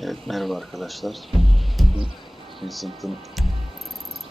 Evet merhaba arkadaşlar. Vincent'ın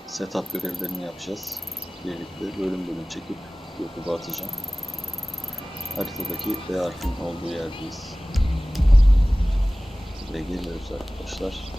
setup görevlerini yapacağız. Birlikte bölüm bölüm çekip YouTube'a atacağım. Haritadaki B harfinin olduğu yerdeyiz. Ve geliyoruz arkadaşlar.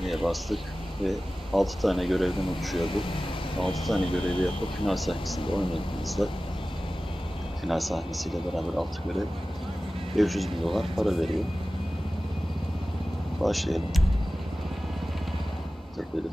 Niye bastık ve 6 tane görevden oluşuyor bu. 6 tane görevi yapıp final sahnesinde oynadığımızda final sahnesiyle beraber 6 görev 500 bin dolar para veriyor. Başlayalım. Tıklayalım.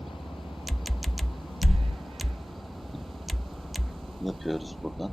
Yapıyoruz buradan.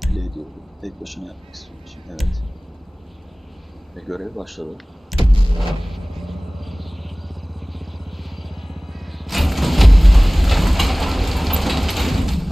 Play diyorum. Tek başına yapmak istiyormuşum. Evet. Ve görev başladı.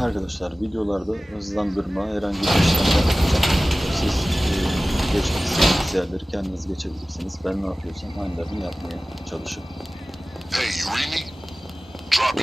Arkadaşlar videolarda hızlandırma herhangi bir işlem yapmayacağım. Siz e, geçmek istediğiniz yerleri kendiniz geçebilirsiniz. Ben ne yapıyorsam aynılarını yapmaya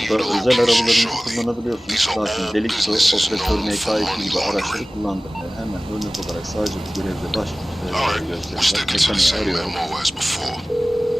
you Burada the özel shortly. kullanabiliyorsunuz. These are Lakin all Delikto, Operatör known for MK2 money gibi araçları kullandırmıyor. Hemen örnek olarak sadece bu görevde baş e, Alright, we're gösterilen sticking to the mekaniği same arıyorum. MO as before.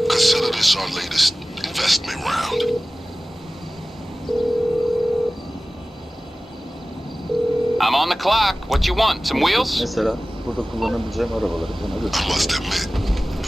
Consider this our latest investment round. I'm on the clock. What you want? Some wheels? Mesela burada kullanabileceğim arabaları bana I must gösteriyor. admit,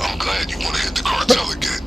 I'm glad you want to hit the cartel again.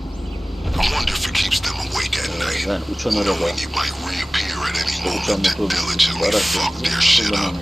I wonder if it keeps them awake at night, Yani uçan araba, you might reappear at any moment to diligently fuck their shit up.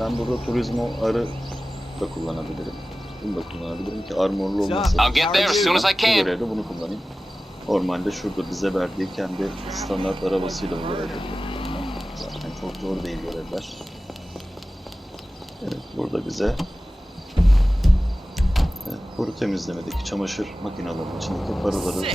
Ben burada turizmo arı da kullanabilirim. Bunu da kullanabilirim ki armorlu olması. I'll get there as soon as I Bu can. görevde bunu kullanayım. Normalde şurada bize verdiği kendi standart arabasıyla bu yapıyorum. Zaten çok zor değil görevler. Evet burada bize evet, kuru temizlemedeki çamaşır makinelerinin içindeki paraları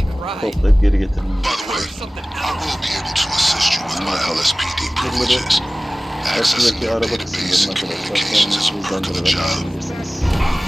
toplayıp geri getirmemiz Arkadaki your araba kısımlarına kadar hızlandırarak yapabilirsiniz.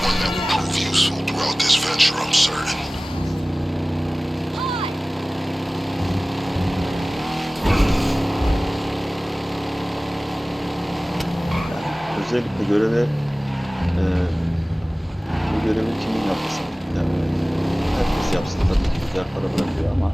one that will prove useful throughout this venture, I'm certain. Özellikle göreve e, bu görevi kimin yapması? Yani herkes yapsın tabii ki güzel para bırakıyor ama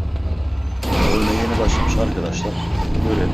oyuna yeni başlamış arkadaşlar görev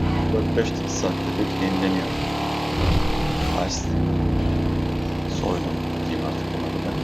4-5 saatte pek yenileniyor. Ice soydum diyeyim artık da ben.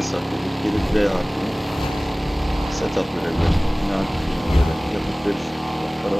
4-5 saatte bir gelip D harfini setup görevleri, final görevleri yapıp verirsiniz. Para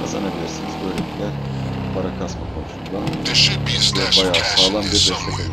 kazanabilirsiniz. Böylelikle para kasma konusunda bayağı sağlam bir destek olacak.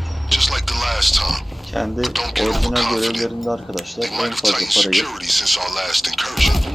Kendi orijinal görevlerinde arkadaşlar en fazla parayı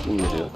bu veriyor.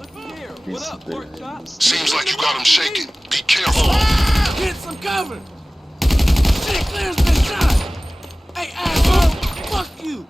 Seems like you got him shaking. Be careful. Ah! Get some cover. Hey, clears the shot. Hey, asshole. Fuck you.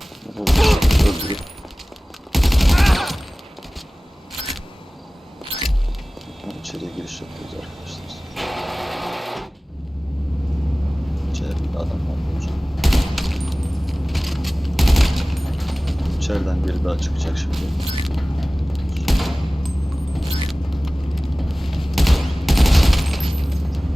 Biri daha çıkacak şimdi.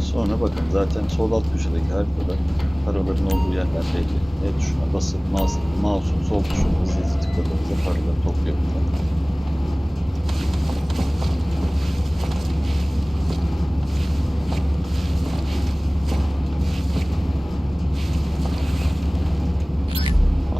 Sonra bakın zaten sol alt köşedeki haritada paraların olduğu yerler belli. Ne tuşuna basıp mouse, mouse'un sol tuşuna hızlı tıkladığınızda paraları topluyor burada.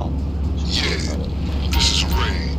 Al. Yeah, this is a raid.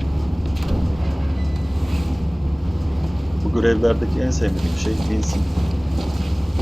Bu görevlerdeki en sevmediğim şey Vincent.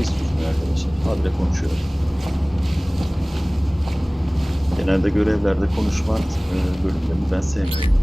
Hiç susmuyor arkadaşlar. Habire konuşuyor. Genelde görevlerde konuşma e, bölümlerini ben sevmiyorum.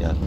Yani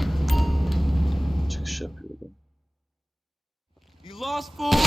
çıkış yapıyorum. You lost, fool? Shit!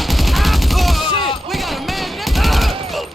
We got a man now!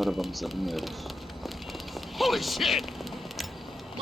Arabamıza biniyoruz. Holy shit!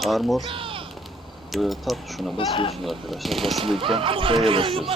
Armor e, tab tuşuna basıyorsunuz arkadaşlar. Basılıyken F'ye basıyorsunuz.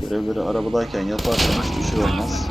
Görevleri arabadayken yaparsanız bir şey olmaz.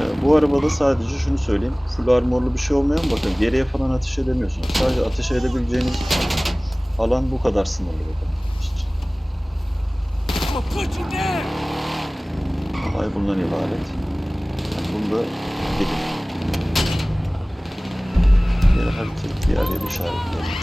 Ee, bu arabada sadece şunu söyleyeyim. Full armorlu bir şey olmayan bakın geriye falan ateş edemiyorsunuz. Sadece ateş edebileceğiniz alan bu kadar sınırlı bakın. Olay bundan ibaret. Yani bunu da gidin. Diğer harita, diğer yeri işaretleyelim.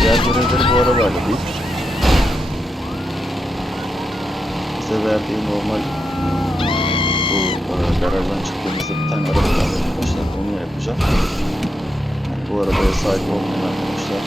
Diğer görevleri bu arabayla değil. Bize verdiği normal bu e, garajdan çıktığımızda bir tane araba var arkadaşlar. Onu yapacağım. Yani bu arabaya sahip olmayan arkadaşlar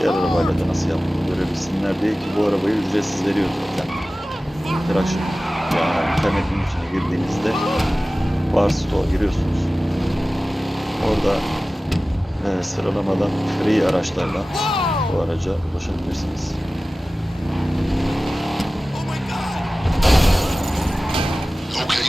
diğer arabayla da nasıl yaptığını görebilsinler diye ki bu arabayı ücretsiz veriyor zaten. Interaction yani internetin içine girdiğinizde Bar Store'a giriyorsunuz. Orada e, sıralamadan free araçlarla bu araca ulaşabilirsiniz. Oh my God. Okay,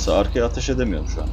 mesela arkaya ateş edemiyorum şu an.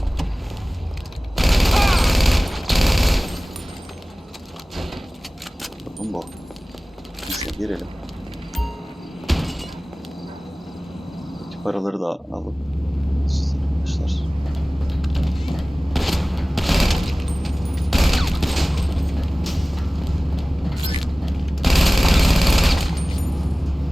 Bakın bu. Neyse girelim. Buradaki paraları da alıp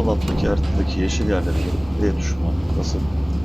sol alttaki haritadaki yeşil yerlere gelip D tuşuna basıp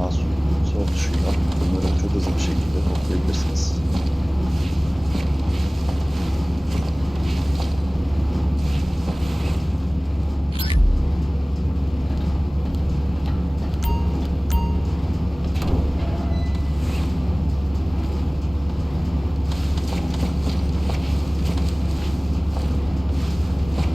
A sol tuşuyla bunları çok hızlı bir şekilde toplayabilirsiniz.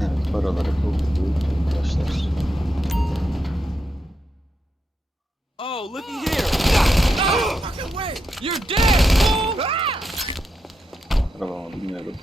Evet, paraları topladık arkadaşlar. Oh, looky here. Way. You're dead, fool. Arabama bilmiyorum.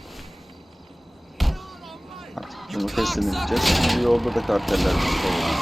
Artık bunu teslim edeceğiz. Şimdi yolda da karteller kullanıyor.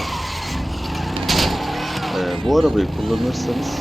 Ee, bu arabayı kullanırsanız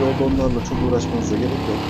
yolda onlarla çok uğraşmanıza gerek yok.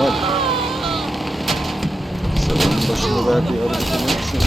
Normal. Başında verdiği aracı kullanırsınız.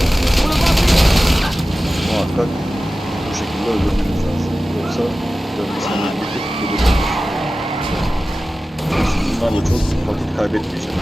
Muhakkak bu şekilde öldürmeniz lazım. Yoksa dönmesine bir tık bulur. Bunlarla çok vakit kaybetmeyeceğim.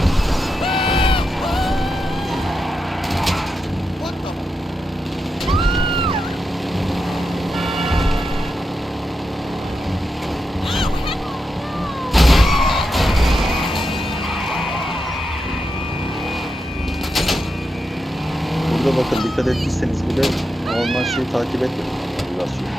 Dikkat ettiyseniz bile normal şeyi takip etmedim navigasyonu.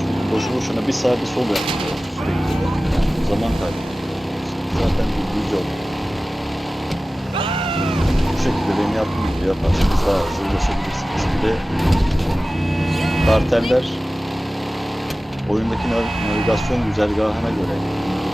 Çünkü boşu boşuna bir sağ bir sol. Yani zaman kaybı. Zaten bildiğiniz yol. Bu şekilde benim yaptığım gibi yaparsanız daha hızlı ulaşabilirsiniz. Bir de karteller oyundaki nav- navigasyon güzergahına göre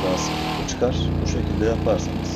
daha sıkıntı çıkar. Bu şekilde yaparsanız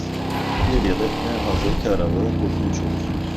bir ya da en fazla iki arabada kurtulmuş olursunuz.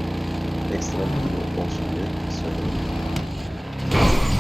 Ekstra bir olsun diye söyledim.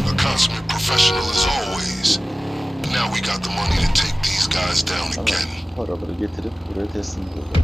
A consummate professional as always. Now we got the money to take these guys down again. paraları getirip buraya teslim ediyorlar.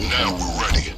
Now we're ready.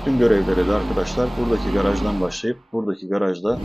Bütün görevleri de arkadaşlar buradaki garajdan başlayıp buradaki garajda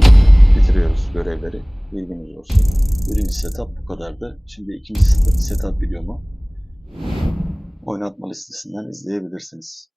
bitiriyoruz görevleri. Bilginiz olsun. Birinci setup bu kadardı. Şimdi ikinci set- setup videomu oynatma listesinden izleyebilirsiniz.